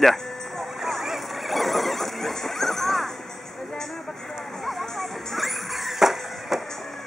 Ya.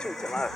Chucha madre.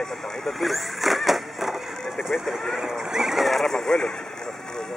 Está, bonito el tuyo. Este cuesta porque no, no agarra más vuelo.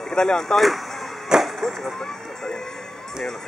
¿Y qué tal levantado ahí? No está, no está bien. Ni unos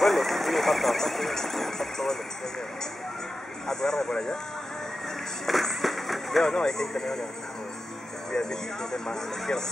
vuelo. Sí, falta bastante. Falta. Ah, ¿tu por allá? No, no, hay que ir medio levantado. Voy a decir, que más a la izquierda.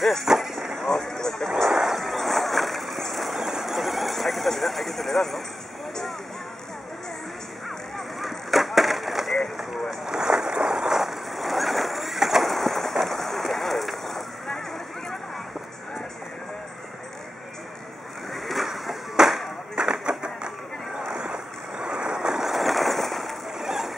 Eh, perfecto. Hay que acelerar, hay que acelerar, ¿no?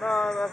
No,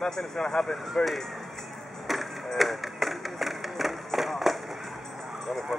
nothing is gonna happen. It's very. Uh, I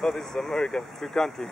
thought this is America, free country.